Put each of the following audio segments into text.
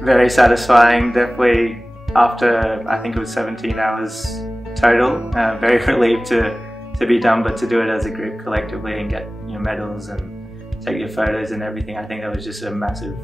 very satisfying. Definitely after I think it was 17 hours total. Uh, very relieved to to be done, but to do it as a group collectively and get your medals and take your photos and everything. I think that was just a massive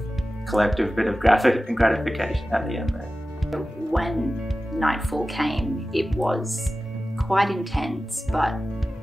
collective bit of graphic and gratification at the end there. When nightfall came, it was quite intense, but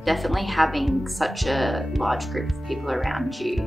definitely having such a large group of people around you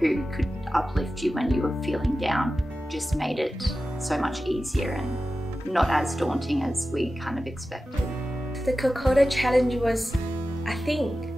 who could uplift you when you were feeling down just made it so much easier and not as daunting as we kind of expected. The Kokoda challenge was, I think,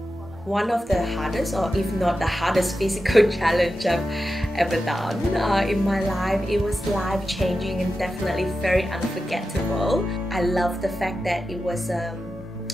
one of the hardest or if not the hardest physical challenge I've ever done uh, in my life. It was life changing and definitely very unforgettable. I love the fact that it was um,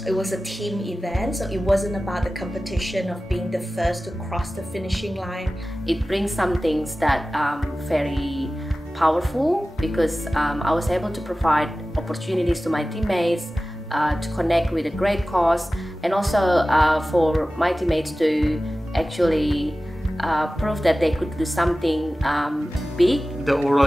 it was a team event so it wasn't about the competition of being the first to cross the finishing line. It brings some things that um, very powerful because um, I was able to provide opportunities to my teammates uh, to connect with a great cause and also uh, for my teammates to actually uh, prove that they could do something um, big. The overall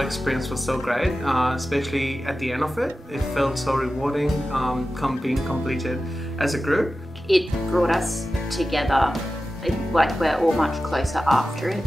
experience was so great, uh, especially at the end of it. It felt so rewarding um, being completed as a group. It brought us together, like we're all much closer after it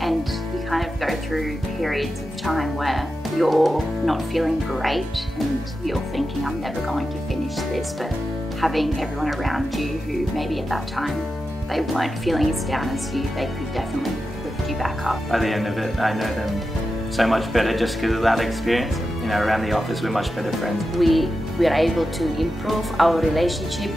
and you kind of go through periods of time where you're not feeling great and you're thinking I'm never going to finish this but having everyone around you who maybe at that time they weren't feeling as down as you they could definitely lift you back up. By the end of it I know them so much better just because of that experience. You know around the office we're much better friends. We we are able to improve our relationship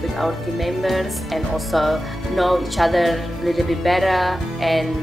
with our team members and also know each other a little bit better and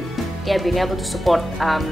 yeah, being able to support um,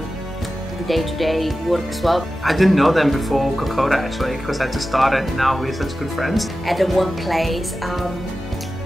the day-to-day -day work as well. I didn't know them before Kokoda actually because I just started now we're such good friends. At the workplace, um,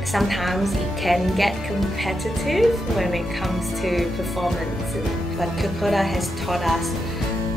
sometimes it can get competitive when it comes to performance. But Kokoda has taught us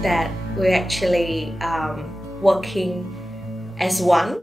that we're actually um, working as one